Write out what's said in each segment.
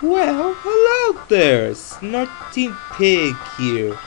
Well, hello there, Snorting Pig here.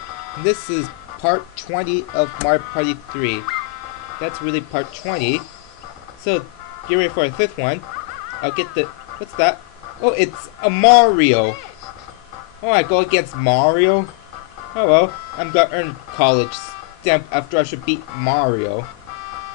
This is part 20 of Mario Party 3. That's really part 20. So, get ready for a fifth one. I'll get the... What's that? Oh, it's a Mario. Oh, I go against Mario? Oh well, I'm gonna earn courage stamp after I should beat Mario.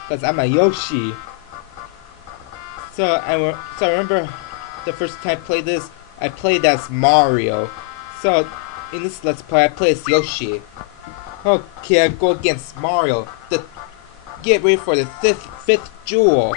Because I'm a Yoshi. So I, so I remember the first time I played this, I played as Mario. So in this Let's Play, I play as Yoshi. Okay, I go against Mario. The get ready for the fifth fifth duel.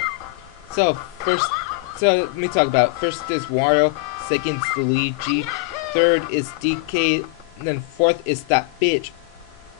So first, so let me talk about. First is Wario. Second is Luigi. Third is DK. Then fourth is that bitch.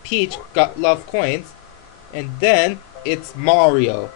Peach got love coins. And then it's Mario.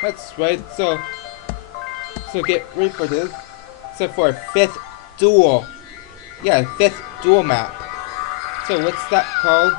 That's right. So, so get ready for this. So for fifth duel. Yeah, fifth duel map. So what's that called?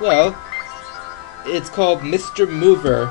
Well, it's called Mr. Mover.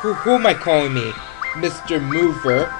Who, who am I calling me? Mr. Mover.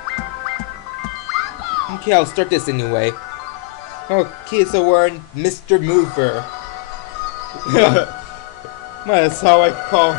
Okay, I'll start this anyway. Okay, so we're in Mr. Mover. That's how I call.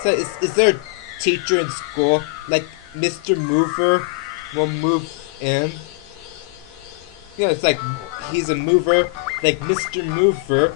So is, is there a teacher in school like Mr. Mover will move in? know, it's like he's a mover. Like Mr. Mover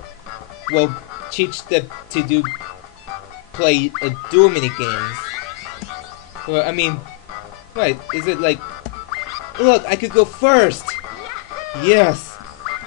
will teach them to do play a duel mini games. Well, I mean, wait, is it like? Look, I could go first. Yes.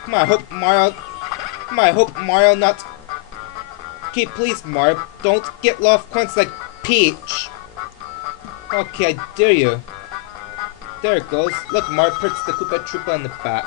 Come on, I hope Mario. Come on, I hope Mario not. Okay, please, Mario, don't get love coins like Peach. Okay, I dare you. There it goes. Look, Mario puts the Koopa Troopa in the back.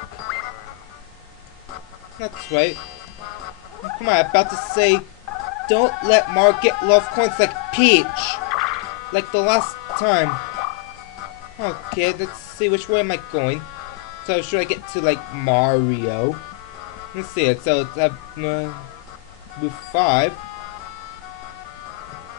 That's right. Come on, I'm about to say, don't let Mario get love coins like Peach. Like the last time. Okay, let's see, which way am I going? So should I get to like Mario? Let's see it. So it's uh, uh, move five.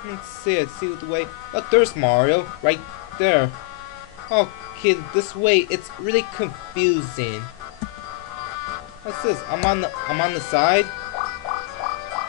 Let's see it. See the way. Oh, there's Mario right there. Okay, this way it's really confusing. What's this? I'm on the I'm on the side.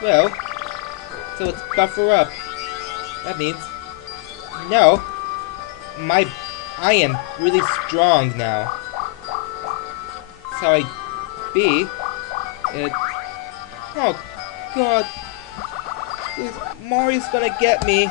Well, so it's buffer up. That means no. My I am really strong now. So I be. It. Oh God. This Mario's gonna get me.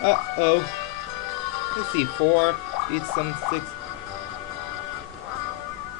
Uh oh. Let's see. Four. Eight, seven, six.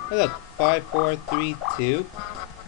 Hey, look. Five, four, three, two.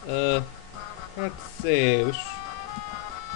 Uh. Let's see. Which...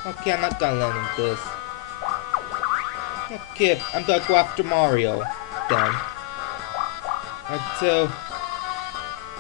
Okay, I'm not gonna on this. Okay, I'm gonna go after Mario then. Until...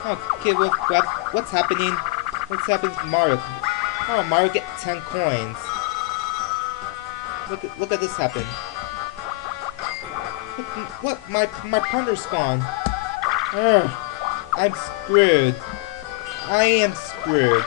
Okay, well, what, what's happening? What's happening to Mario? Oh, Mario get 10 coins. Look look at this happen. What? My, my partner's gone. Urgh, I'm screwed. I am screwed.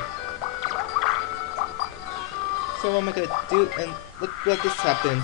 So what am I gonna do? And look, let this happen.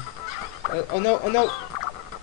Uh, oh no, oh no!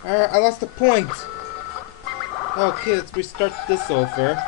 Uh, I lost a point! Okay, let's restart this over.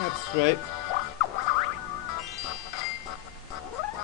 That's right.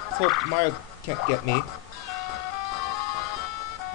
Let's hope Mario can't get me.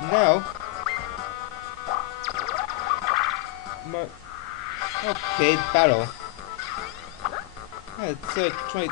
Mar okay, battle. Let's uh, try...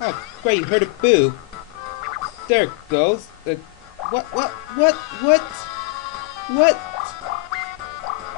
Oh, great, you heard a boo. There it goes. Uh, what, what, what, what? What?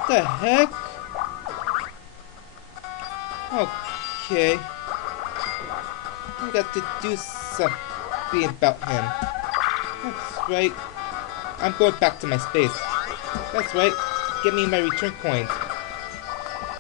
The heck? Okay. I got to do something about him. That's right. I'm going back to my space. That's right. Get me my return coins.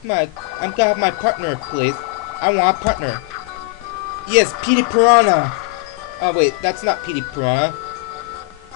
On. I'm gonna have my partner, please. I want a partner. Yes, Petey Piranha! Oh wait, that's not Petey Piranha.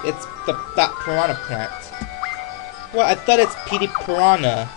It's the that piranha plant. Well, I thought it's Petey Piranha.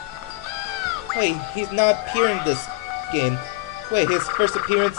Wait, he's not appearing this game. Wait, his first appearance,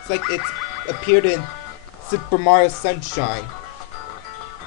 it's like it's appeared in Super Mario Sunshine.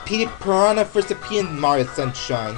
Petey Piranha first appeared in Mario Sunshine.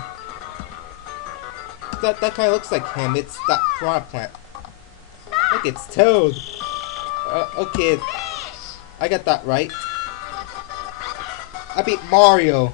that, that kind of looks like him. It's that piranha plant. Look, it's Toad. Uh, okay, I got that right. I beat Mario.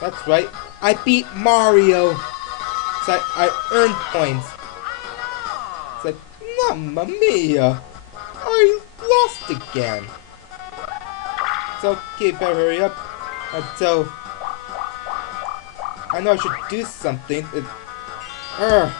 That's right. I beat Mario. So I, I earned points. It's like, Mamma Mia! I lost again. So, okay, better hurry up. Until... I know I should do something. It, er, Urgh.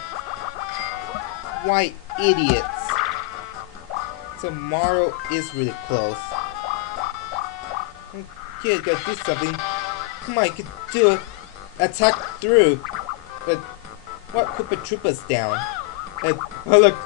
Why idiots? Tomorrow is really close. Okay, gotta do something. Come on, you can do it. Attack through. But what Koopa Troopa's down? And oh look,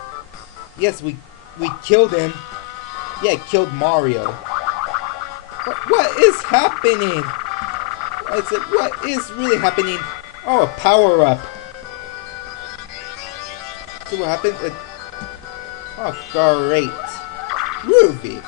yes, we we killed him. Yeah, killed Mario. Happening? What is? What is really happening? Oh, a power up. See what happened? It, oh, great. Ruby.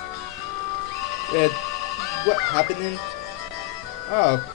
And what happened? Oh,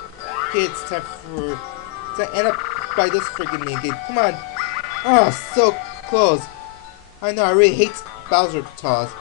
okay, it's time for to end up by this freaking gate. Come on. Oh, so close. I know, I really hate Bowser toss.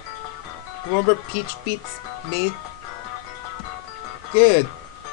Remember Peach beats me? Good.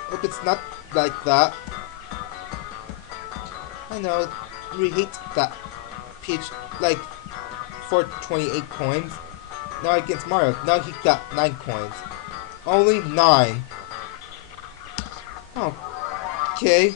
Hope it's not like that. I know, really hate that Peach, like, for 28 coins. Now against Mario, now he got 9 coins. Only 9. Oh, Okay.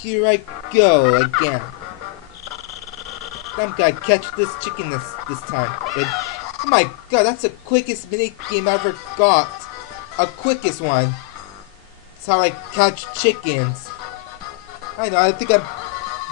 Here I go again. I'm gonna catch this chicken this this time. Oh my god, that's the quickest mini game I ever got. A quickest one. That's how I catch chickens. I know. I think I'm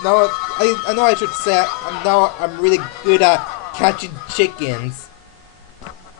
now. I I know I should say I'm now. I'm really good at catching chickens.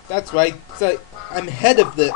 That's right. So I'm head of it.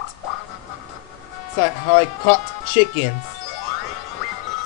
That's how I caught chickens.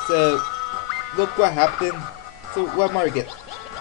So look what happened. So what Mario get?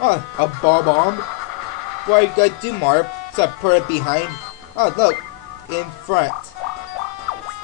Oh, a Bob-omb. What are you gotta do, Mario? So I put it behind. Oh look, in front.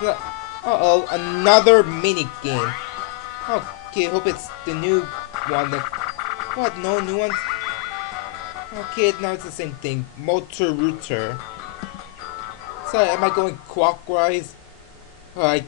Uh oh, another mini game. Okay, hope it's the new one. That, what? No new ones? Okay, now it's the same thing. Motor Rooter. So am I going clockwise? Alright.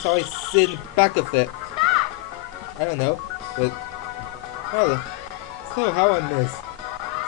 So I sit in the back of it. I don't know, but oh, so how I miss?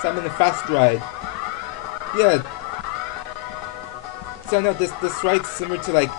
So I'm in a fast ride. Yeah. So I know this this ride's similar to like.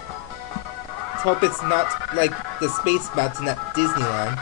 Hope it's not like the Space Mountain at Disneyland.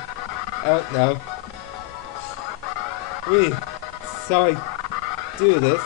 I don't know. Wait, so I do this.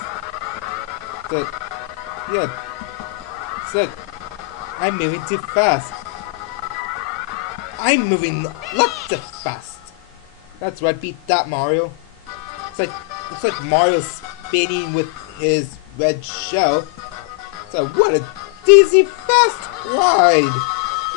But yeah. So I'm moving too fast. I'm moving lots too fast. That's right, beat that Mario. It's like it's like Mario spinning with his red shell. So what a dizzy fast ride!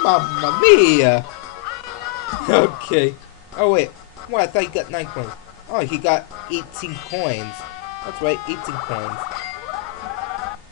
Mamma mia! Okay. Oh wait. What? I thought he got 9 coins. Oh, he got 18 coins. That's right, 18 coins.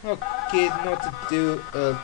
Okay, know what to do. Uh,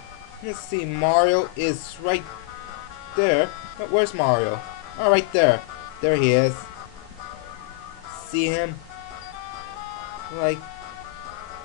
let's see. Mario is right there. Where's Mario? Oh, right there. There he is. See him? Like,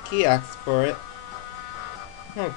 he asked for it. Oh,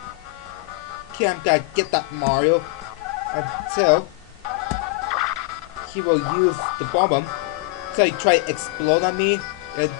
gonna get that Mario until he will use the bomb so he try to explode on me and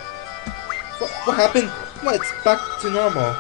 what, what happened? Well, it's back to normal.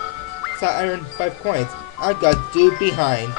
So I earned 5 coins. I got dude behind.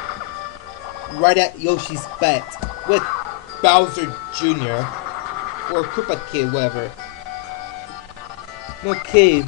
Right at Yoshi's bet with Bowser Jr. or Koopa Kid, whatever. Okay.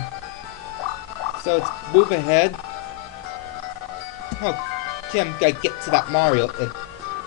So let's move ahead. Okay, I'm gonna get to that Mario and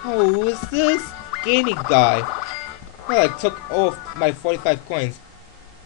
Oh, who is this? Gaming guy. Well, I took all my 45 coins.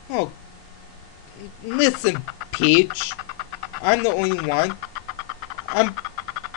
Oh, listen, Peach. I'm the only one. I'm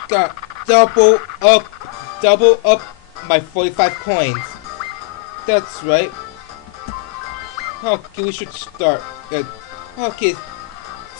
got double up, double up my 45 coins. That's right. Okay, we should start. Okay,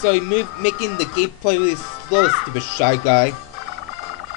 so you move, making the gameplay really slow, stupid shy guy.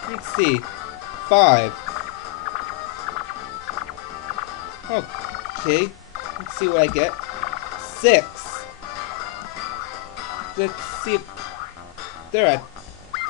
Let's see. Five. Okay, let's see what I get. Six. Let's see. There, I...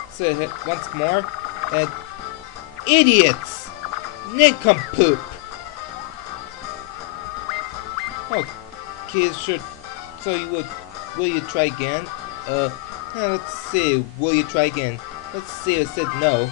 So hit once more. And... Idiots! Nincompoop! Okay, sure. So you would... Will you try again? Uh, let's see. Will you try again? Let's see. It said no.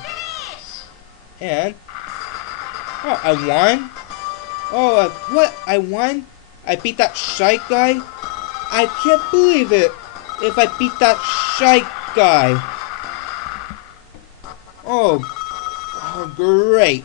And... Oh, I won? Oh, uh, what? I won? I beat that shy guy? I can't believe it! If I beat that shy guy! Oh, oh great!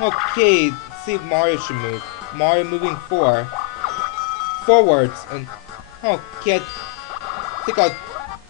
Okay, see if Mario should move. Mario moving four. Forwards, and... Okay, I think I'll...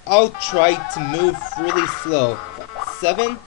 I'll try to move really slow. Seven?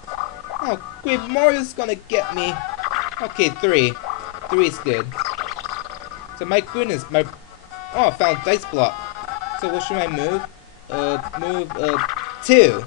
Oh, great, Mario's gonna get me. Okay, three. Three is good. So my goodness, my... Oh, I found dice block. So what should I move? Uh, move, uh, two.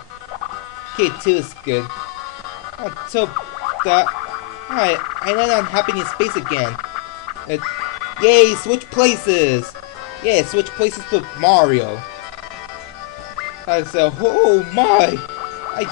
Okay, two is good. Until that... Alright, I land on Happiness Space again. Uh, yay, switch places! Yeah, switch places with Mario. I said, oh my! I...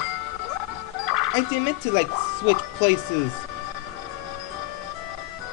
I didn't mean to, like, switch places.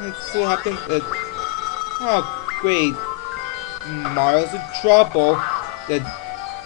It so happened that... Oh, great. Mario's in trouble. That...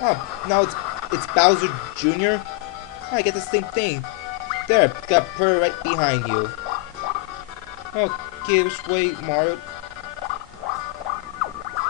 Oh, now it's, it's Bowser Jr.? I get the same thing. There, got her right behind you. Okay, which way, Mario?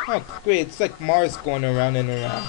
Oh, great, it's like Mars going around and around.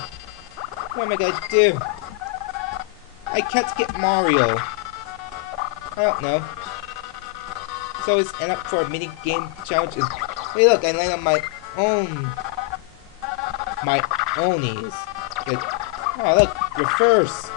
What am I gonna do? I can't get Mario. I don't know. So always end up for a mini game challenge is hey look I land on my own my ownies. Like, oh look, reverse.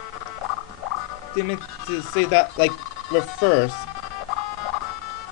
Didn't mean to say that like reverse.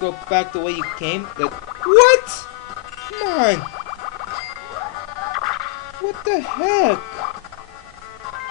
Go back the way you came. Like what? Come on. The heck?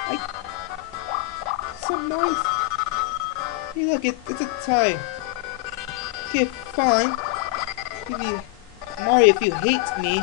I some noise. Hey look, it, it's a tie. Okay, fine. Mario, if you hate me,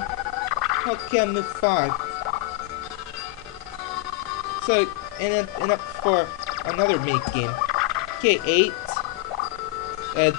okay, I'll move five. So, and then and up for another mini game. Okay, eight. And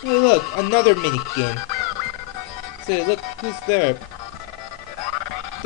hey, look, another mini game. So look who's there.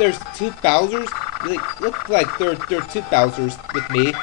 There's two Bowser's. They look like there there are two Bowser's with me.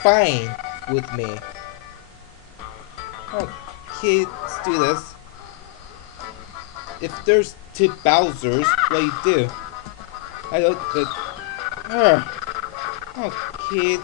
Fine with me. Okay, let's do this. If there's two Bowsers, what do you do? I don't... Uh, uh, okay.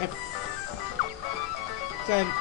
I, I'm,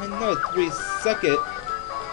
I know three second.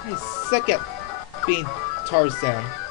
I suck at being Tarzan.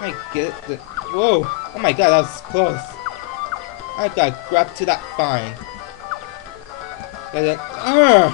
I get it. Whoa! Oh my god, that was close. I got grabbed to that fine. And then, uh,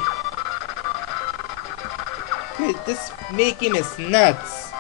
Okay, this making is nuts.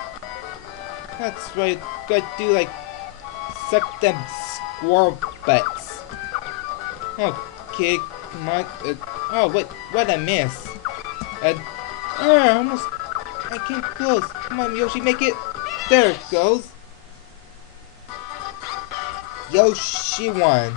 That's right, gotta do like suck them squirrel butts. Okay, come on. Uh, oh, what? What I miss? Uh, oh, almost. I came close. Come on, Yoshi, make it. There it goes. Yoshi won.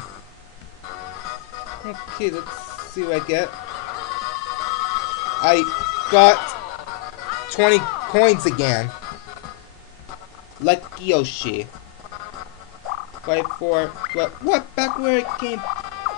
Okay, let's see what I get. I got 20 coins again. Lucky Yoshi. Fight for what? What? Back where it came.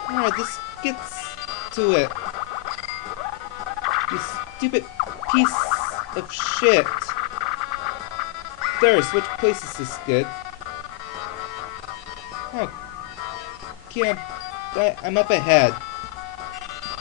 Alright, this gets to it. You stupid piece of shit. There, switch places is this good. Oh, okay, I'm, I'm up ahead.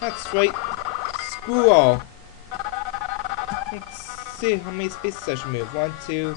That's right. Screw all. Let's see how many spaces I should move. One, two,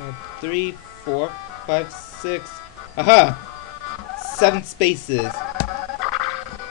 uh, three, four, five, six. Aha! Seven spaces.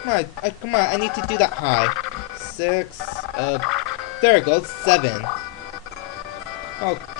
Come on, uh, come on, I need to do that high. Six, uh, there it goes, seven.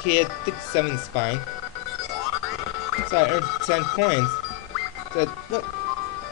Think seven's fine. So I earned ten coins. So, what?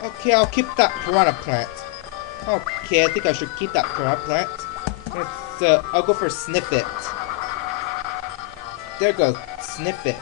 Okay, I'll keep that piranha plant. Okay, I think I should keep that piranha plant. Let's So I'll go for Snifit. There goes Snifit.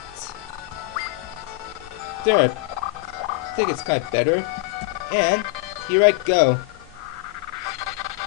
There, I think it's kind of better. And here I go.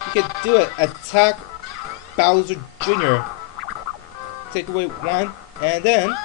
You can do it. Attack Bowser Jr. Take away one, and then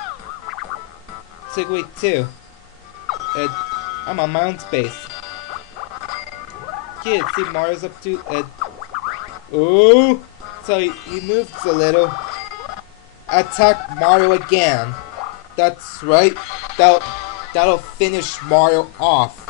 take away two. And I'm on my own space. Kids, see Mario's up to and Oh so he, he moves a little. Attack Mario again. That's right. That'll that'll finish Mario off.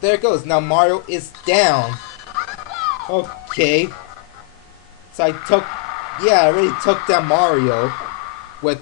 There it goes. Now Mario is down. Okay. So I took, yeah, I already took down Mario with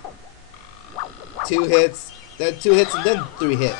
two hits, then two hits, and then three hits.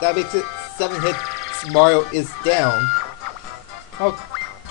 That makes it seven hits. Mario is down. Oh,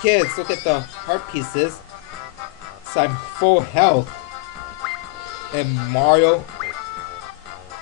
kids, look at the heart pieces. So I'm full health. And Mario,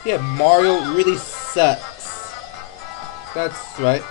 yeah, Mario really sucks. That's right.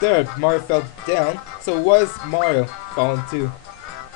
There, Mario fell down. So was Mario falling to?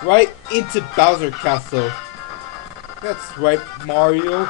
Right into Bowser Castle. That's right, Mario.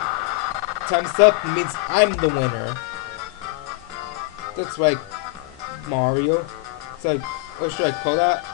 Time's up means I'm the winner. That's right, Mario. It's like, what should I call that?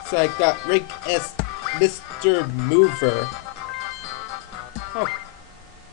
It's like that rank S. Mr. Mover.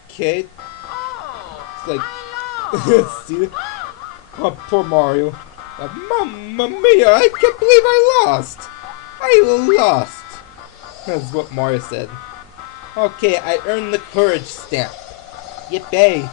Okay. It's like, see? Oh, poor Mario. Uh, Mamma mia, I can't believe I lost! I lost! That's what Mario said. Okay, I earned the courage stamp. Yippee!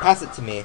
Pass it to me.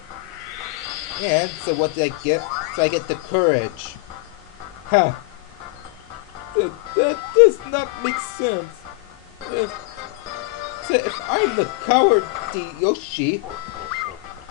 And, so what did I get? So I get the courage. Huh. That, that does not make sense. If, so if I'm the cowardly Yoshi,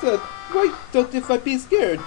so why don't if I be scared?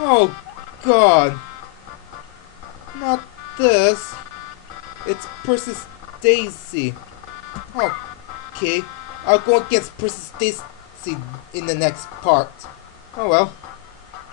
Oh, God. Not this. It's Princess Daisy. Okay. I'll go against Princess Daisy in the next part. Oh well.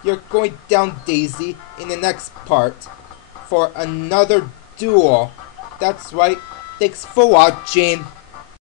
You're going down, Daisy, in the next part for another duel. That's right. Thanks for watching.